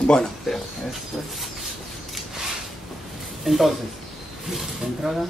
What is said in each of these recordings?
Bueno. Entonces, la entrada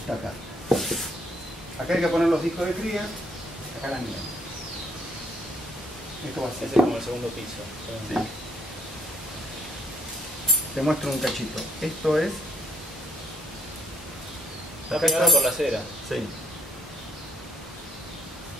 está acá. Acá hay que poner los discos de cría, acá la mía. Esto va a ser. Ese es como el segundo piso. Sí. Te muestro un cachito. Esto es. Está pegado por la acera. Sí.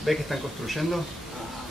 ¿Ves que están construyendo? Ah,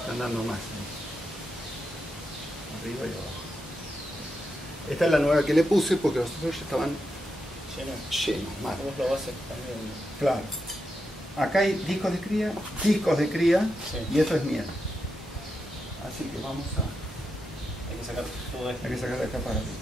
Están dando más. ¿eh? Arriba y abajo. Esta es la nueva que le puse porque los otros ya estaban Lleno. llenos, mal. Vos lo vas expandiendo. Claro. Acá hay discos de cría, discos de cría Sí. y esto es miel. Así que vamos a, Hay que sacar todo esto. hay que sacar de acá para arriba.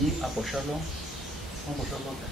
Y apoyarlo, apoyarlo acá.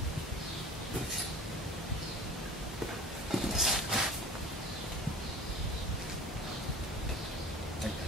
Ahí está.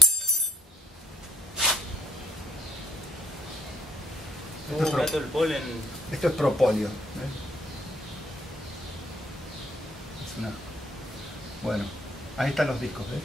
Esto es Uh, pro- gato el polen. Esto es propóleo. ¿ves? Es una... Bueno, ahí están los discos, ¿ves?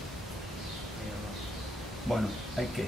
Bueno, hay que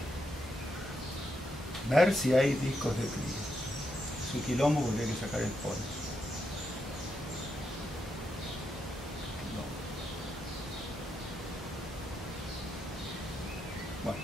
ver si hay discos de. Es un quilombo porque hay que sacar el polen. Bueno,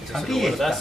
¿qué se Aquí está.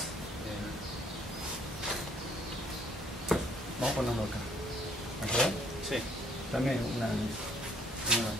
Vamos a ponerlo acá. ¿Acá? Eh, Sí. Dame una, una-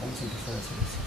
Vamos a empezar a hacer eso.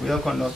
Cuidado con los,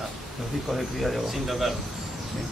Ah, los discos de cría de abajo. sin tocar. Sí.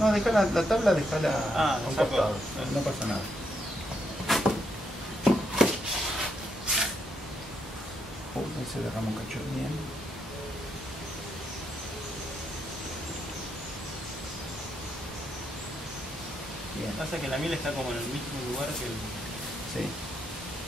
No, deja la, la tabla, déjala Ah, a un saco. costado. No pasa nada. Oh, ahí se derrama un cacho. Bien. Pasa que la miel está como en el mismo lugar que el. Sí,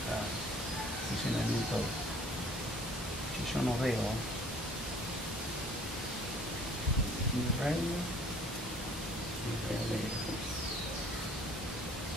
Ah, se llena de miel todo. Si yo no veo mi radio, mi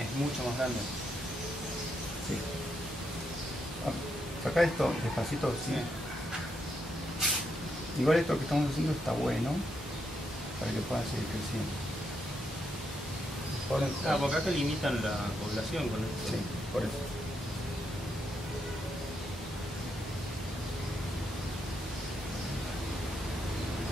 es mucho más grande. Sí. Ah, saca esto despacito, sí. Igual esto que estamos haciendo está bueno para que puedan seguir creciendo. Por Ah, porque acá limitan la población con esto. Sí, por eso.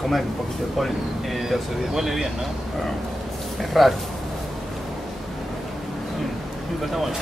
Comer un poquito de polen. Eh, te hace bien. huele bien, ¿no? Ah, Es raro. Mm, está bueno.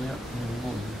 No veo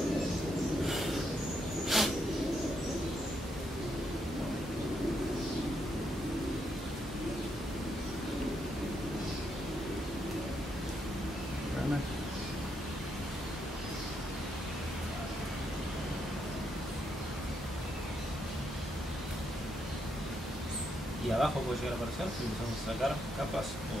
y abajo puede llegar a aparecer si empezamos a sacar capas o...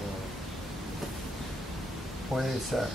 Puede ser,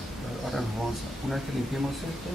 ahora nos vamos a... Una vez que limpiemos esto...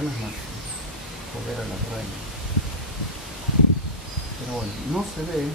El es más joder a las raíces. Pero bueno, no se ve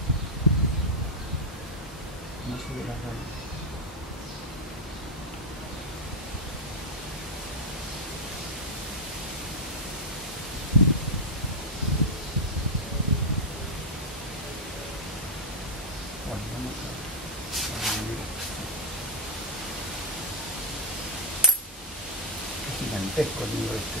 gigantesco el libro este.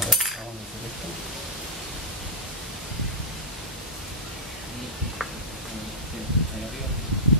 A ver, vamos a hacer esto.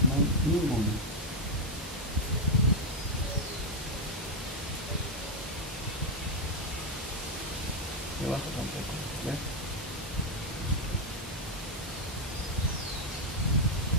No ninguno. Debajo tampoco, ¿ves?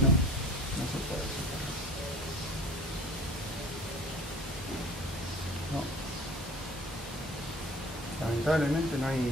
No, no se puede separar. No. Lamentablemente no hay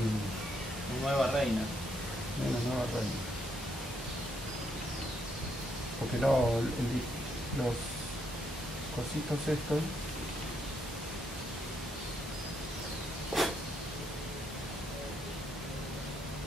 Nueva reina. no hay una nueva reina. Porque no, el- los cositos estos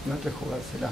no hay que jugársela.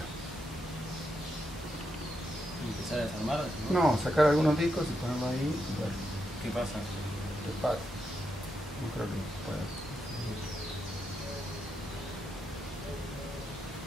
Empezar a desarmar. No, sacar algunos discos y ponerlo ahí y ver ¿Qué pasa? qué pasa. No creo que pueda.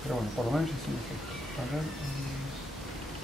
Pero bueno, por lo menos es un efecto.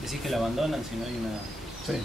Decís que la abandonan si no hay una. Sí.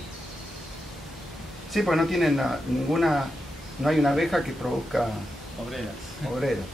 Sí, porque no tienen la- ninguna, no hay una abeja que produzca Obreras.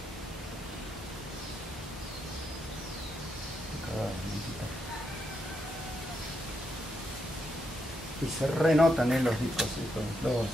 mentita. Y se renotan en los discos estos, los...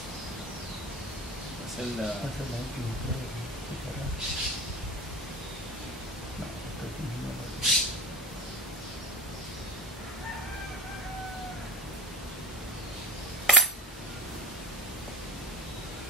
La celda. La última prueba, ¿sí, para? No, estoy teniendo la-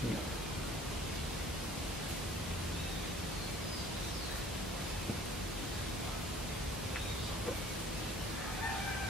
Mira.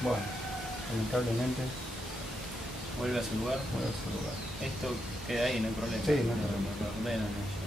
Bueno, lamentablemente Vuelve a su lugar. voy a su lugar. Esto queda ahí, no hay problema. Sí, no hay problema. ordenan ellos.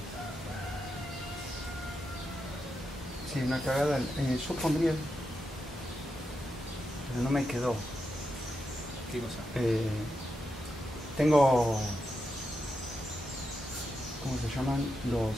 Sí, una cagada. Eh, yo pondría. Pero no me quedó. ¿Qué cosa? Eh, tengo. ¿Cómo se llaman? Los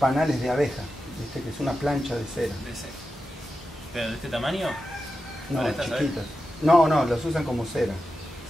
panales de abeja. ¿Viste? Que es una plancha de cera. De ese. ¿Pero de este tamaño? No, ¿Para estas chiquitas. No, no, los usan como cera.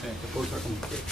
Sí. Se puede usar como cera.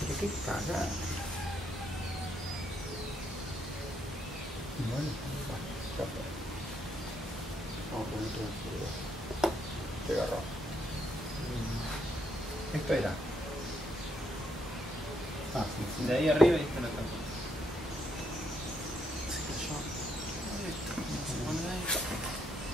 Pero qué cagada. Bueno, ya fue. Vamos a poner todo. Te agarró. Esto era. Ah, sí, sí. De ahí arriba y está la tapa. Se cayó.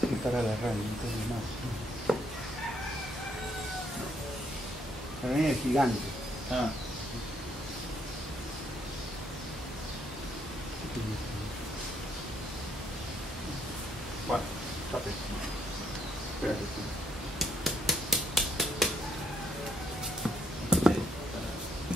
Y para la radio, entonces más. Para mí es gigante. Ah, Bueno, tape. Espérate.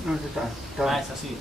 No, está. está. ah, es así.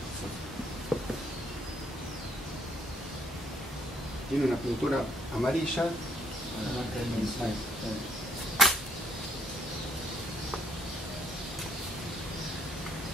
Tiene una pintura amarilla.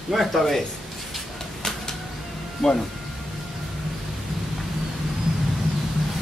No esta vez. Bueno.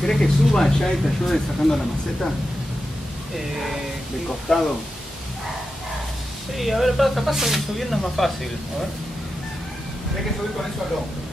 ¿Crees que suba allá y te ayude sacando la maceta? Eh, De costado. sí, a ver, pa- capaz subiendo es más fácil. A ver. ¿Crees que subir con eso al hombro?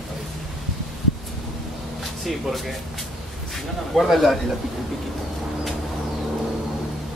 Sí, porque. Si no, no me Guarda la, el, el piquito.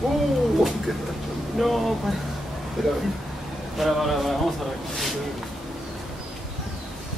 Uh, qué. No, para. Pero Para, para, para, vamos a reconstruir.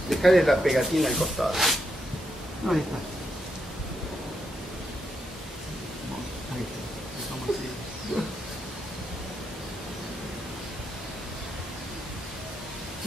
dejale la pegatina al costado. No, ahí está. Ahí está. Dejamos así.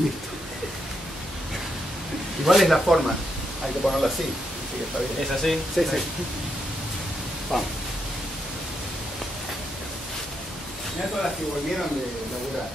Listo. Igual es la forma. Hay que ponerla así. Así que está bien. ¿Es así? Sí, sí. Vamos. Mira todas las que volvieron de laburar.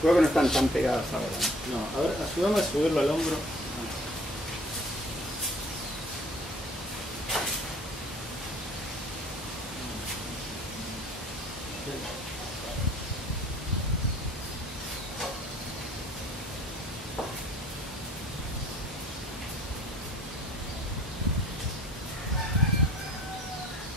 Creo que no están tan pegadas ahora. No, a ver, ayúdame a subirlo al hombro.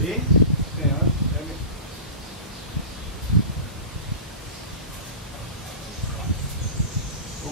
¿Sí? Sí, a ver, déjame.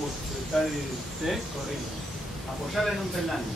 Como corriendo. Apoyarla en un peldaño.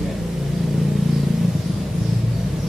Bien.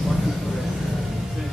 Baja la correa. Sí.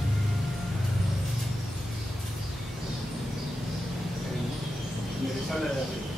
Enderezarla de arriba.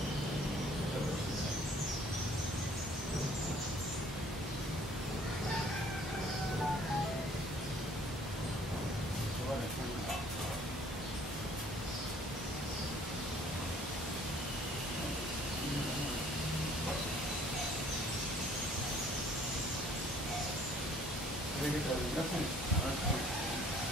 ¿Crees que te lo brindaste?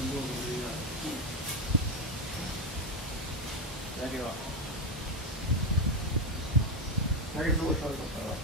Un poco complicado. Ya que bajo. Ya que subo yo al costado.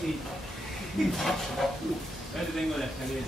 Sí. Ya te tengo la escalera.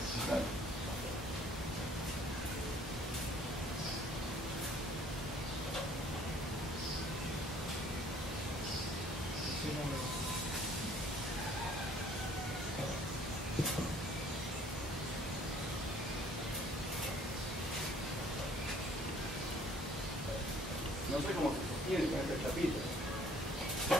No sé cómo se sostiene con este chapito.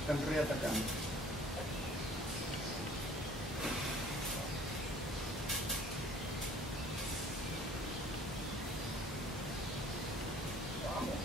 Están reatacando. Vamos.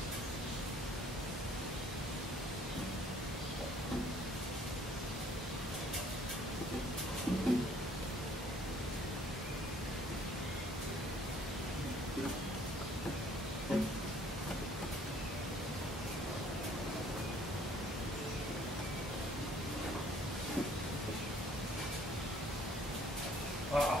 Ah.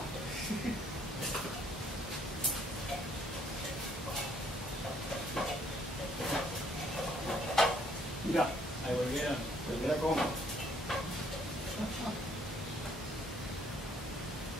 Mira, Ahí volvieron. mira cómo.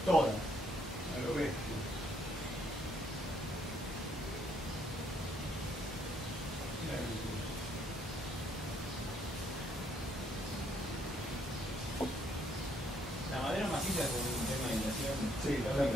Toda. A lo bestia. Mira que- La madera maciza es un tema de impresión. Sí, claro.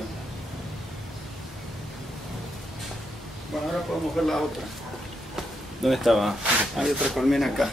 Ver la otra. ¿Dónde estaba? Hay otra colmena acá.